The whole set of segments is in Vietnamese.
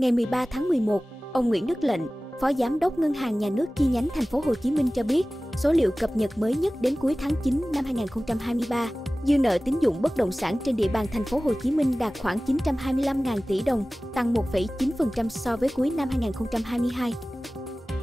Ngày 13 tháng 11, ông Nguyễn Đức Lệnh, Phó Giám đốc Ngân hàng Nhà nước chi nhánh thành phố Hồ Chí Minh cho biết, số liệu cập nhật mới nhất đến cuối tháng 9 năm 2023, dư nợ tín dụng bất động sản trên địa bàn thành phố Hồ Chí Minh đạt khoảng 925.000 tỷ đồng, tăng 1,9% so với cuối năm 2022.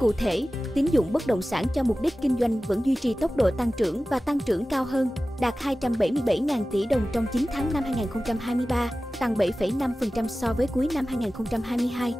Cụ thể, tín dụng bất động sản cho mục đích kinh doanh vẫn duy trì tốc độ tăng trưởng và tăng trưởng cao hơn, đạt 277.000 tỷ đồng trong 9 tháng năm 2023, tăng 7,5% so với cuối năm 2022.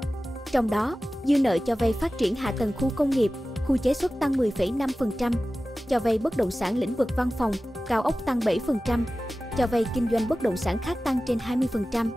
Trong đó, dư nợ cho vay phát triển hạ tầng khu công nghiệp, khu chế xuất tăng 10,5%, cho vay bất động sản lĩnh vực văn phòng, cao ốc tăng 7%, cho vay kinh doanh bất động sản khác tăng trên 20%.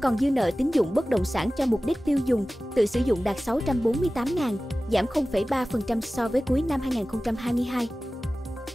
Còn dư nợ tín dụng bất động sản cho mục đích tiêu dùng, tự sử dụng đạt 648.000, giảm 0,3% so với cuối năm 2022.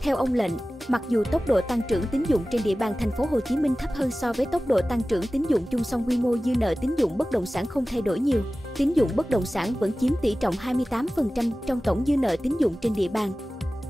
Theo ông Lệnh, mặc dù tốc độ tăng trưởng tín dụng trên địa bàn thành phố Hồ Chí Minh thấp hơn so với tốc độ tăng trưởng tín dụng chung song quy mô dư nợ tín dụng bất động sản không thay đổi nhiều, tín dụng bất động sản vẫn chiếm tỷ trọng 28% trong tổng dư nợ tín dụng trên địa bàn.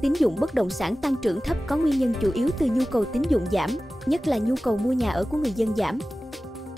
Tín dụng bất động sản tăng trưởng thấp có nguyên nhân chủ yếu từ nhu cầu tín dụng giảm, nhất là nhu cầu mua nhà ở của người dân giảm.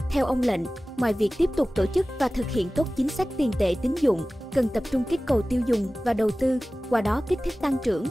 Theo ông Lệnh, ngoài việc tiếp tục tổ chức và thực hiện tốt chính sách tiền tệ tín dụng, cần tập trung kích cầu tiêu dùng và đầu tư, qua đó kích thích tăng trưởng.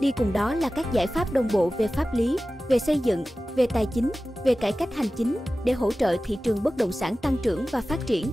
Đi cùng đó là các giải pháp đồng bộ về pháp lý, về xây dựng, về tài chính, về cải cách hành chính để hỗ trợ thị trường bất động sản tăng trưởng và phát triển.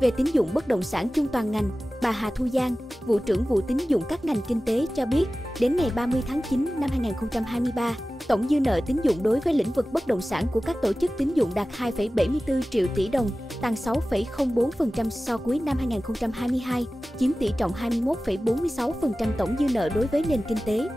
Về tín dụng bất động sản chung toàn ngành, bà Hà Thu Giang, vụ trưởng vụ tín dụng các ngành kinh tế cho biết, đến ngày 30 tháng 9 năm 2023, tổng dư nợ tín dụng đối với lĩnh vực bất động sản của các tổ chức tín dụng đạt 2,74 triệu tỷ đồng, tăng 6,04% so cuối năm 2022, chiếm tỷ trọng 21,46% tổng dư nợ đối với nền kinh tế.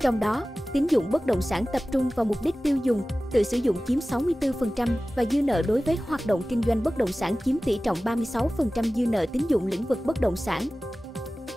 Trong đó, tín dụng bất động sản tập trung vào mục đích tiêu dùng, tự sử dụng chiếm 64% và dư nợ đối với hoạt động kinh doanh bất động sản chiếm tỷ trọng 36% dư nợ tín dụng lĩnh vực bất động sản.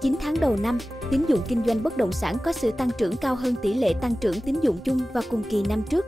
9 tháng đầu năm, tín dụng kinh doanh bất động sản có sự tăng trưởng cao hơn tỷ lệ tăng trưởng tín dụng chung và cùng kỳ năm trước.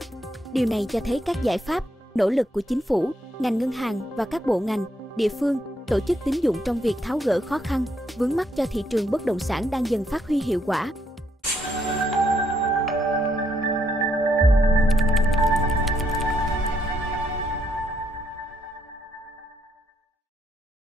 Điều này cho thấy các giải pháp, nỗ lực của chính phủ, ngành ngân hàng và các bộ ngành, địa phương, tổ chức tín dụng trong việc tháo gỡ khó khăn, vướng mắc cho thị trường bất động sản đang dần phát huy hiệu quả.